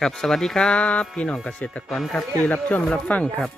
ครับสวัสดีครับ พี่น้องเกษตรกรครับที่รับชมรับฟังครับ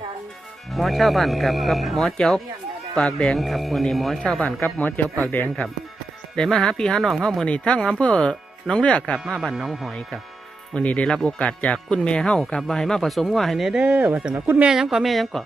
หมอชาวบ้านครับกับหมอเจ้าปากแดงครับมือนี้หมอชาวบ้านกับหมอเจ้าปากแดงครับได้มาหาพี่หาน้องเฮามือนี้ทั้งอำเภอหน้องเลือกครับมาบ้านหน้องหอยครับมือนี้ได้รับโอกาสจากคุณแม่เฮาครับว่าให้มาผสมว่าให้เนเด้อว่าสำหรับคุณแม่ยังก่อแม่ยังก่อ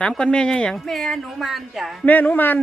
ถามก่อนแม่หยังหยัง แม่หนูมันจ้ะแม่หนูมัน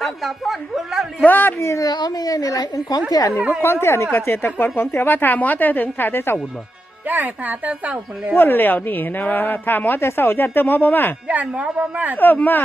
เอากับพ่นพูดเล่าเรียนว่าดีเลยเอาไม่ใช่นี่ไรของเทียนนี่ว่าของเทียนนี่เกษตรกรของเทียว่าทาหมอแต่ถึงทาแต่เศร้าอุ่นบ่ย่าถาแต่เศร้าคนเลยพุ่นแล้วนี่นะว่าทาหมอแต่เศร้ายันเตอหมอบ่มาย่านหมอบ่มาเออมา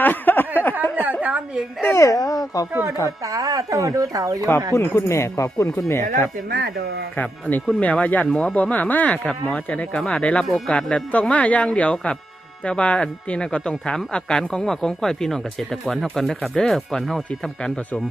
เออทำแล้วทำอีกเด้อเออขอบโทคุณษคดูรับตาโทษดูเถาอยู่ขอบคุณคุณแม่ขอบคุณคุณแม่เดี๋ยวคเรารับ สิมาดอกครับ อันนี้คุณแม่ว่ายันหมอบ่มามาครับ หมอจะได้กลับมาได้รับโอกาสและต้องมาอย่างเดียวครับ แต่ว่าอันนี้นั่นก็ต้องถามอาการของว่าของควายพี่น้องเกษตรกรเฮากันนะครับเด้อก่อนเฮาที่ทำการผสม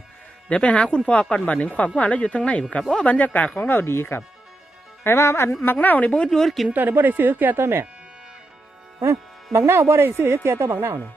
เดี๋ยวไปหาคุณพ่อก่อนบัดหนึ่งขวากว่าแล้วอยู่ทางในบ่ครับโอ้บรรยากาศของเราดีครับให้ว่าอันมักเน่าวนี่บ่อยู่กินตัวนี่บ่ได้ซื้อแก่ตัวแม่ฮะมักเน่าวบ่ได้ซื้อแก่ตัวมักเน่าวนี่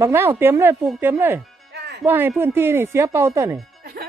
มักเน่าวเต็มเลยปลูกเต็มเลยบ่ให้พื้นที่นี่เสียเปล่าตัวนี่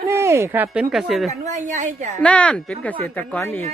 นี่ครับเป็นเกษตรกันว่าใหญ่จ้ะนั่นเป็นเกษตรกรอีก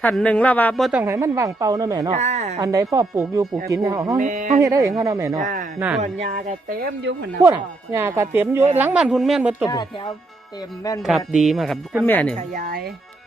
ท่านหนึ่งแล้วว่าบ่ต้องให้มันว่างเปล่าเนาะแม่เนาะจ้าอันใดพ่อปลูกอยู่ปลูกกินเนี่ยเฮาเฮาแม่ เฮาเฮ็ดได้เองเฮาเนาะแม่เนาะจ้นั่นส่วนยาก็เต็มอยู่คนพูดอะหญ้าก็เต็มอยู่หลังบ้านคุณแม่นเบิดตัวจ้าพุ่นแถวเต็มแม่นเดครับดีมากครับคุณแม่นี่ ขยาย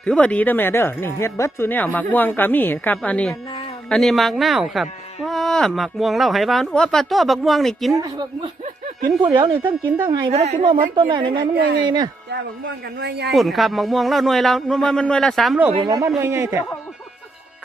ถือว่าดีเด้อแม่เด้อนี่เฮ็ดเบิดซุแนวหมักม่วงก็มีครับ อันนี้ อันนี้หมากนาวครับว้าหมักม่วงเล่าให้ว่าโอ้ปลาตัวบักม่วงนี่กิน บักม่วง กินผู้เดียวนี่ทั้งกินทั้งให้บ่ได้กินบ่หมดตัวแม่นี่แม่มันหน่วยไงแม่จ้าบักม่วงกันว่าใหญ่ปุ่นครับหมักม่วงเล่าหน่วยละหน่วยมันหน่วยละ3โลผมว่ามันหน่วยไงแท้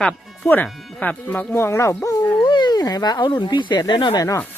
ครับพูดอะ ครับหมักม่วงเราบุ้ยให้ว่าเอารุ่นพิเศษเลยเนาะแม่เนาะจ้าทั้ง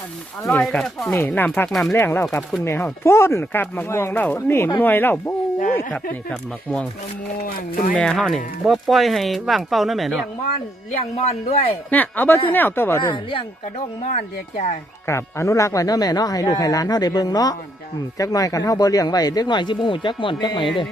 อันอร่อนี่ยครับ เลยพ่อ นี่น้ำพักน้ำแรงเราครับคุณแม่เฮาพุ่นครับหมักม่วงเรานี่หน่วยเราบุ้ยครับนี่ครับหมักม่วง มะม่วงคุณแม่เฮานี่บ่ปล่อยให้ว่างเป้าเนาะแม่เลี้ยเนาะงม่อนเลี้ยงม่อนด้วยเนี่ยเอาเบ่ซื้อแนวตัวบ่เด้อจ้าเลี้ยงกระด้งม่อนเรียกจ้า ครับ อนุรักษ์ไว้เนาะแม่เนาะให้ลูกให้หลานเฮาได้เบิ่งเนาะอืมจักหน่อยกันเฮาบ่เลี้ยงไว้เด็กน้อยสิบ่ฮู้จักม่อนจักไหมเด้อ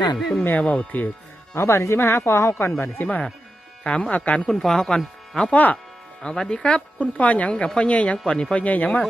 นั่นคุณแม่เว้าถูกเอาบัดนี้สิมาหาพ่อเฮาก่อนบัดนี้สิมาถามอาการคุณพ่อเฮาก่อนเอาพ่อ เอาสวัสดีครับ คุณพ่อหยังกับพ่อเย่หยังก่อนนี่พ่อเย่หยังมา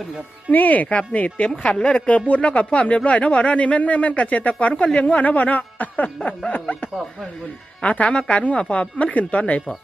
นี่ครับนี่เต็มขันเลยเกิดบูดแล้วกับพร้อมเรียบร้อยเนาะบ่เนาะนี่แม่นแม่นแม่นเกษตรกรคนเลี้ยงงัวเนาะบ่เนาะเอาถามอาการงัวพอมันขึ้นตอนไหนพอ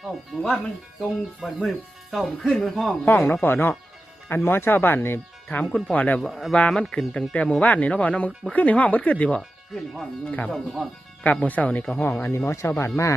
เอ้าบอกว่ามันตรงบัดมือเก้ามันขึ้นมันห้องห้องเนาะพอเนาะอันหมอชาวบ้านนี่ถามคุณพ่อแล้วว่ามันขึ้นตั้งแต่มื้อวานนี่เนาะพ่อเนาะมันมันขึ้นในห้องมันขึ้นดิพ่อขึ้นห้องอยู่ครับ เก้าห้องกับมื้อเช้านี่ก็ห้อง อันนี้หมอชาวบ้านมา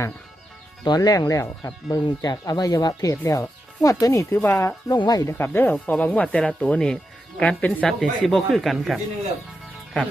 ตอนแรกแล้วครับ เบิ่งจากอวัยวะเพศแล้วงวดตัวนี้ถือว่าลงไหวนะครับ เด้อเพราะว่างวดแต่ละตัวนี่การเป็นสัตว์นี่สิบ่คือกันครับ ครับ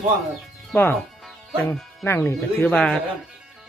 บ่จังนั่งนี่ก็ถือว่า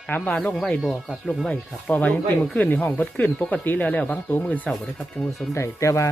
ถามว่าลงไหวบ่ครับลงไหวครับเพราะว่ายังกินมันขึ้นในห้องเบิดขึ้น ปกติแล้วแล้วบางตัวมื่นเสาร์นะครับจังหวะสมใดแต่ว่า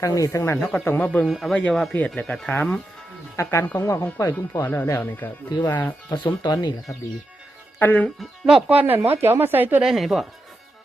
ทั้งนี้ทั้งนั้นเขาก็ต้องมาเบิ่งอวัยวะเพศแล้วก็ถามอาการของว่าของก้อยคุณพ่อแล้วแล้วนี่ก็ถือว่าผสมตอนนี้แหละครับดี อันรอบก่อนนั่นหมอเจ๋วมาใส่ตัวใดให้พ่อ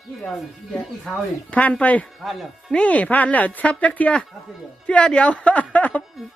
นี่เราเนี่ยอีขาวนี่ผ่านไป ผ่านแล้วนี่ผ่านแล้วชับจักเทียครับทีเดียว เทียเดียว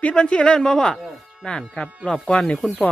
ปิดบัญชีเลยบ่พ่อเออ นั่นครับ รอบก่อนนี่คุณพ่อ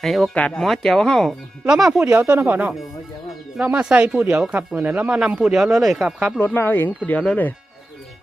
ให้โอกาสหมอเจ๋วเฮาเรามาผู้เดียวตัวนะพ่อเนาะดี๋ยวดี๋ยวดี๋ยวเรามาใส่ผู้เดียวครับเมื่อนั้นเรามานำผู้เดียวเลยเลยครับครับรถมาเอาเองผู้เดียวเลยเลย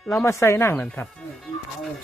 เรามาใส่นั่งนั่นครับเอออีขาวเลย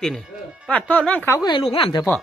ตีนี่เออป้าดทอดนั่งเขาก็ให้ลูกงามเถอะพ่อ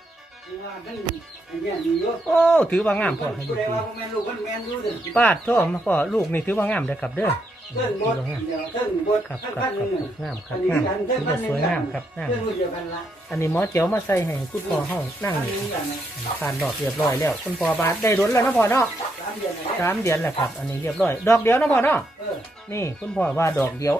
ที่ว่ามันอันเนี้ยดีเยอะโอ้ถือว่างามพ่อให้ลูผู้กใดดีว่าพ่อแม่ลูกมันแม่นอยู่เด้อป้าดทอดมาพ่อลูกนี่ถือว่างามเด้อครับเด้อเทิงบถือดว่างามเดี๋ยวเทิงบดครับเทิงครับพันหคนึ่งรับงามครัอับนนี้งามกันเทิถืงอพัว่านหสนึ่งวยกังามครับงามเทิงรุ่นเดียวกันละอันนี้หมอเจ๋วมาใส่ให้คุณพ่อเฮานั่งอันนี้กันนะผ่านดอกเรียบร้อยแล้วคุณพ่อบาดได้รถแล้วนะพ่อเนาะสามเดือนไหนสามเดือนแล้วครับ อันนี้เรียบร้อย ดอกเดียวนะพ่อเนาะเออนี่คุณพ่อว่าดอกเดียว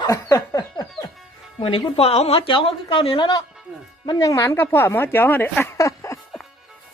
เมื่อนี้คุณพ่อเอาหมอเจ๋วเขาคือเก่านี่แล้วเนาะเออมันยังหมันกับพ่อหมอเจ๋วเขาเด็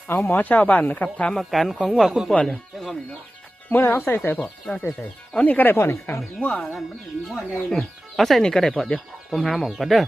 เอาหมอชาวบ้านนะครับถามอาการของวัวคุณพ่อเลยเทิงความอีกเนาะเมื่อนั้นเอาใส่ใส่พ่อเอาใส่ใส่เอานี่ก็ได้พ่อนี่ข้างนี้มั่วนั่นมันถึงมั่วไงนะเอาใส่นี่ก็ได้พ่อเดี๋ยวผมหาหมองก่อนเด้อ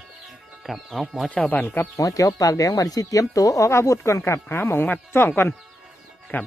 ครับเอาหมอชาวบ้านครับหมอเจ๋วปากแดงบัดสิเตรียมตัวออกอาวุธก่อนครับหาหมองมัดซ่องก่อนครับ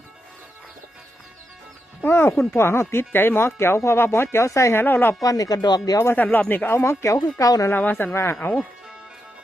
อ้าวคุณพ่อเขาติดใจหมอเก๋วเพราะว่าหมอเจ๋วใส่ให้เรารอบก่อนนี่ก็ดอกเดียวว่าสันรอบนี่ก็เอาหมอเก๋วคือเก่านั่นละว่าสันว่าเอา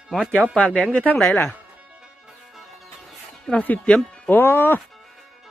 หมอเจ๋วปากแดงอยู่ทั้งไหนล่ะ เราสิเตรียม โอ้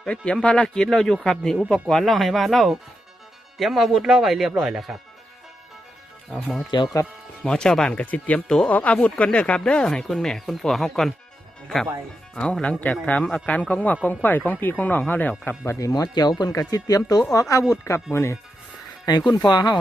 ไปเตรียมภารกิจเราอยู่ครับนี่อุปกรณ์เราให้มาเราเตรียมอาวุธเราไว้เรียบร้อยแล้วครับเอาหมอเจียวครับหมอชาวบ้านก็สิเตรียมตัวออกอาวุธก่อนเด้อครับ เด้อให้คุณแม่คุณพ่อเขาก่อนครับ เอาหลังจากถามอาการของว่าของไข้ของพี่ของน้องเขาแล้วครับบัดนี้หมอเจียวเพิ่นก็สิเตรียมตัวออกอาวุธครับมื้อนี้ให้คุณพ่อเฮา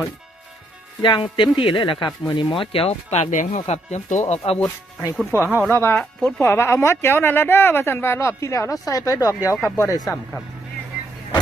อย่างเต็มที่เลยแหละครับมือนี้หมอเจียวปากแดงเฮาครับเตรียมตัวออกอาวุธให้คุณพ่อเฮาแล้วว่าคุณพ่อว่าเอาหมอเจียวนั่นละเด้อว่าซั่นว่ารอบที่แล้วเราใส่ไปดอกเดียวครับบ่ได้ซ้ำครับ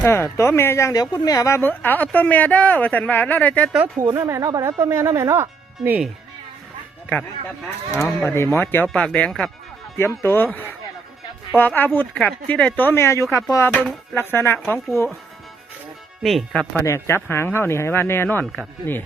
เออตัวแม่อย่างเดียวคุณแม่ว่ามือเอาเอาตัวแม่เด้อว่าซั่นว่าแล้วได้แต่ตัวผู้เนาะแม่เนาะบ่ได้เอาตัวแม่เนาะแม่เนาะนี่ครับเอาบัดนี้หมอเจียวปากแดงครับ เตรียมตัวออกอาวุธครับที่ได้ตัวแม่อยู่ครับพอเบิ่งลักษณะของผู้นี่ครับแผนกจับหางเฮานี่ให้ว่าแน่นอนครับนี่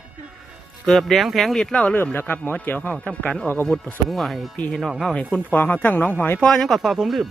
เกือบแดงแผงลิดเล่าเริ่มแล้วครับหมอเจียวเฮาทำการออกอาวุธผสมว่าให้พี่ให้น้องเฮาให้คุณพ่อเฮาทั้งน้องหอยพ่อยังก็พอผมลืม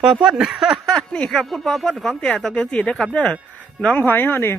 พอพ่น นี่ครับคุณพอพ่นของแต่ตะเกียงสีนะครับเด้อน้องหอยเฮานี่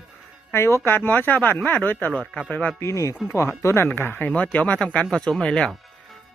ให้โอกาสหมอชาวบ้านมาโดยตลอดครับไปว่าปีนี้คุณพ่อตัวนั้นค่ะให้หมอเจียวมาทำการผสมให้แล้ว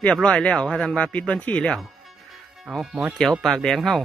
เรียบร้อยแล้วท่านว่าปิดบัญชีแล้ว เอาหมอเจียวปากแดงเฮา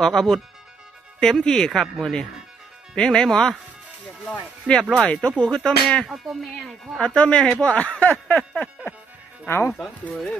ออกอาวุธเต็มที่ครับมือนี้เป็นยังไงหมอ เรียบร้อย เรียบร้อย ตัวผู้คือตัวแม่ เอาตัวแม่ให้พ่อเอาตัวแม่ให้พ่อ เอา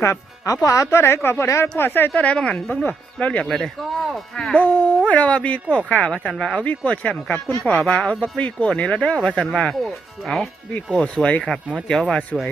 ครับ เอาพ่อเอาตัวไหนก่อนพ่อเดี๋ยวพ่อใส่ตัวไหนบ้างหันเบ้างด้วยเราเรียกเลยเด้โก้ค่ะบู๊ยเราว่าวีโก้ค่ะว่าสันว่าเอาวีโก้แชมป์ครับ คุณพ่อว่าเอาบักวีโก้นี่ละเด้อว่าสันว่า โก้สวยเอาวีโก้สวยครับหมอเจียวว่าสวย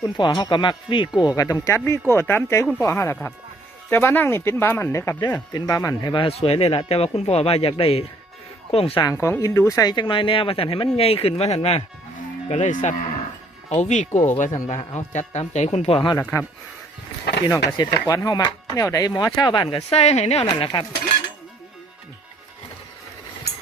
คุณพ่อเขาก็มักวีโก้ก็ต้องจัดวีโก้ตามใจคุณพ่อเขาแหละครับ แต่ว่านั่งนี่เป็นบามันเด้อครับเด้อเป็นบามันให้ว่าสวยเลยล่ะแต่ว่าคุณพ่อว่าอยากได้ โครงสร้างของอินดูใส่จักหน่อยแน่ว่าสันให้มันใหญ่ขึ้นว่าสันว่าก็เลยสัตว์เอาวีโก้ว่าสันว่าเอาจัดตามใจคุณพ่อเขาแหละครับพี่น้องเกษตรกรเข้ามักแนวใดหมอชาวบ้านก็ใส่ให้แนวนั่นแหละครับ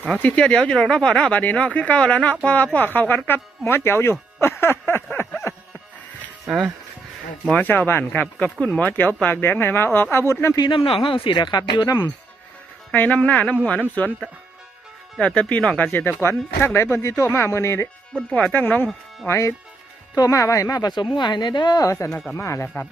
เอาทีเที่ยวเดี๋ยวอยู่หรอกเนาะพ่อเนาะบัดนี้เนาะคือเก่าแล้วเนาะเพราะว่าพ่อเข้ากันกับหมอเจียวอยู่หมอชาวบ้านครับกับคุณหมอเจียวปากแดงให้มาออกอาวุธน้ำพีน้ำหนองห้องสิแหละครับอยู่น้ำให้น้ำหน้าน้ำหัวน้ำสวน แล้วแต่พี่น้องเกษตรกรทักไหนบนที่โทรมาเมื่อนี้บุญพ่อตั้งน้องหอยโทรมาไว้มาผสมงัวให้ในเด้อสันนกมาแล้วครับ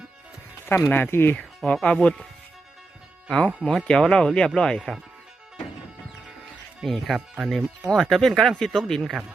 ทำหน้าที่ออกอาวุธเอาหมอเจียวเล่าเรียบร้อยครับ นี่ครับ อันนี้อ๋อแต่เป็นกำลังสิตกดินครับ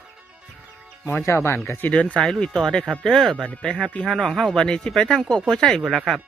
หมอชาวบ้านก็สิเดินสายลุยต่อได้ครับเด้อบัดนี้ไปหาพี่หาน้องเฮาบัดนี้สิไปทางโกกโพชัยบุละครับ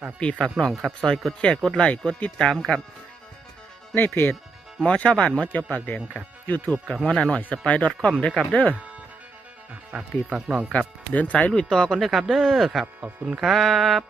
ฝากพี่ฝากน้องครับ ซอยกดแชร์กดไลค์กดติดตามครับ ในเพจ หมอชาวบ้านหมอเจ้าปากแดงครับยูทูบกับหัวหน้าหน่อยสไปดอทคอมด้วยครับเด้อฝากพี่ฝากน้องครับ เดินสายลุยต่อกันด้วยครับเด้อครับ ขอบคุณครับ